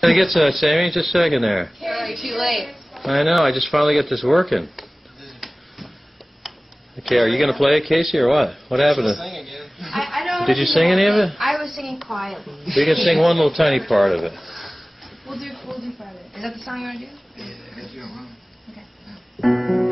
Gotta get to Sammy, just a second there. Sorry, too late. I know, I just finally got this working. Okay, are you gonna play it, Casey, or what? What happened to... I, I don't. Did you sing any of it? I was singing quietly. We can sing one little tiny part of it. We'll do. We'll do part of it. Is that the song you want to do? Okay. First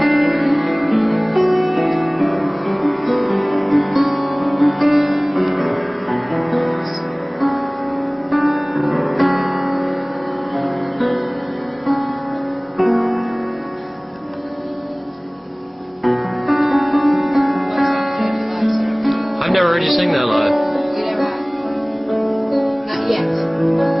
yet.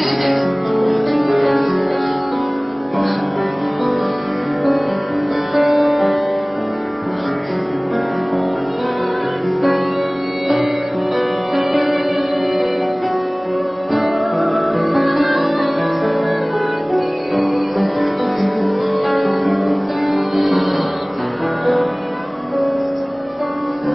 That's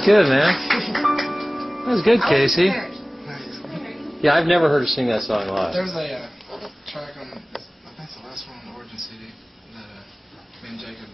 it. That's good, man. That's good, Casey. prepared. Yeah, I've never heard her sing that song live. There's a uh, track on, I think it's the last one on the Origin CD that uh, me and Jacob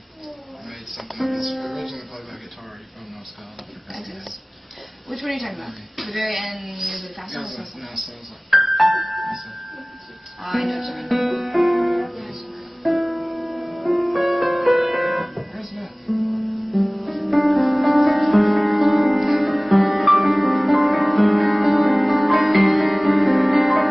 made something of. It's originally played by guitar. You probably know Scott. I forgot That the is. name. Which one are you talking about? The very end near the Yeah, castle? it's or something? no, so it's like, it's like- I know what you mean.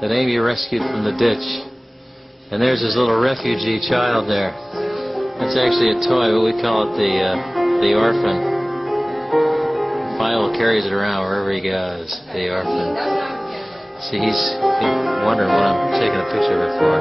That Amy rescued from the ditch. And there's his little refugee child there. That's actually a toy, but we call it the uh, the orphan. Philo carries it around wherever he goes. The orphan. See, he's wondering what I'm taking a picture of it for.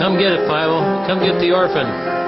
Come get it, Philo. Come get the orphan.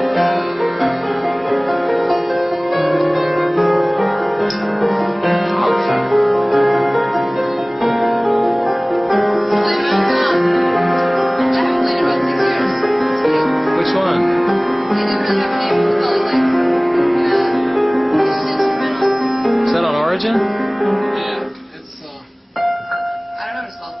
Origin? Yeah, it's uh, I don't know what it's called.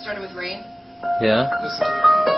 Started with rain. Yeah. listen to the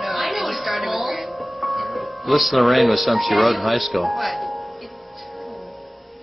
No, I know it started with rain. Listen to Rain was something she wrote in high school. What?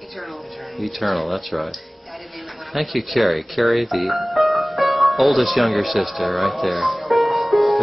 Eternal. Eternal. Eternal, that's right. Yeah, I didn't name it when I Thank you, Carrie. Carrie, the oldest younger sister, right there.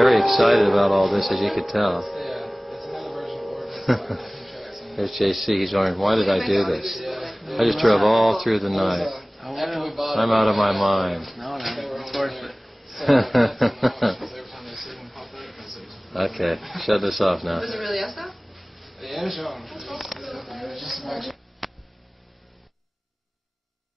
Very excited about all this, as you could tell. Yeah, it's another version of Ordinance. but I think tracks on it. There's JC. He's wondering, why did I do this? I just drove all through the night. After we bought I'm out of my mind. No, they no, were it's only worth it. seven bucks an hour, 'cause every time they see one pop up, 'cause it was- Okay, shut this off now.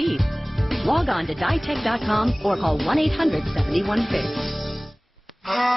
Feed. Log on to ditech.com or call 1 800 71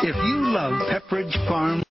If you love Pepperidge Farm